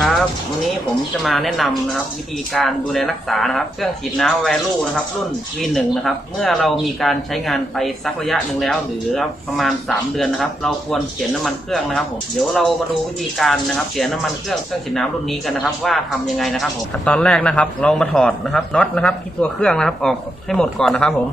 ครับวันนี้ผมจะมาแนะนำนะครับ วิธีการดูแลรักษานะครับ เครื่องฉีดน้ำแวลูนะครับ รุ่น V1 นะครับ เมื่อเรามีการใช้งานไปสักระยะหนึ่งแล้ว หรือประมาณ 3 เดือนนะครับ เราควรเปลี่ยนน้ำมันเครื่องนะครับผมเดี๋ยวเรามาดูวิธีการนะครับเปลี่ยนน้ำมันเครื่องเครื่องฉีดน้ำรุ่นนี้กันนะครับ ว่าทำยังไงนะครับผมขั้นตอนแรกนะครับ เรามาถอดนะครับน็อตนะครับที่ตัวเครื่องนะครับ ออกให้หมดก่อนนะครับผม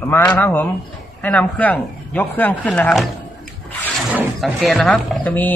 ต่อมานะครับผมให้นำเครื่องยกเครื่องขึ้นนะครับ สังเกตนะครับ จะมี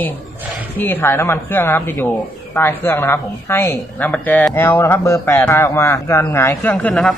ที่ถ่ายน้ำมันเครื่องนะครับ จะอยู่ใต้เครื่องนะครับ ผมให้นำประแจ L นะครับ เบอร์8ถ่ายออกมาการหงายเครื่องขึ้นนะครับ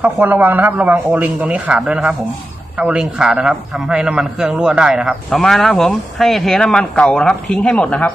ข้อควรระวังนะครับ ระวังโอลิงตรงนี้ขาดด้วยนะครับผมถ้าโอลิงขาดนะครับทำให้น้ำมันเครื่องรั่วได้นะครับ ต่อมานะครับผมให้เทน้ำมันเก่านะครับ ทิ้งให้หมดนะครับ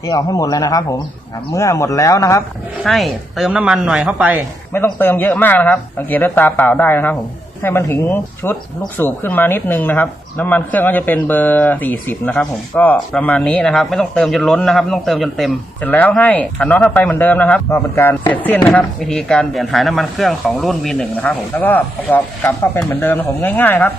ที่ออกให้หมดเลยนะครับ ผมครับเมื่อหมดแล้วนะครับ ให้เติมน้ำมันหน่อยเข้าไป ไม่ต้องเติมเยอะมากนะครับสังเกตด้วยตาเปล่าได้นะครับผมให้มันถึงชุดลูกสูบขึ้นมานิดนึงนะครับ น้ำมันเครื่องก็จะเป็นเบอร์ 40 นะครับผมก็ประมาณนี้นะครับ ไม่ต้องเติมจนล้นนะครับไม่ต้องเติมจนเต็ม เสร็จแล้วให้ขันน็อตเข้าไปเหมือนเดิมนะครับ ก็เป็นการเสร็จสิ้นนะครับ วิธีการเปลี่ยนถ่ายน้ำมันเครื่องของรุ่น V1 นะครับผมแล้วก็ประกอบกลับเข้าเป็นเหมือนเดิมนะผมง่ายๆครับ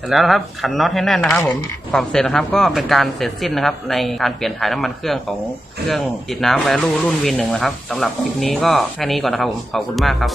เสร็จแล้วครับขันน็อตให้แน่นนะครับ ผมความเสร็จนะครับ ก็เป็นการเสร็จสิ้นนะครับ ในการเปลี่ยนถ่ายน้ำมันเครื่องของเครื่องติดน้ำแวลูรุ่นวีหนึ่งนะครับสำหรับคลิปนี้ก็แค่นี้ก่อนนะครับผมขอบคุณมากครับ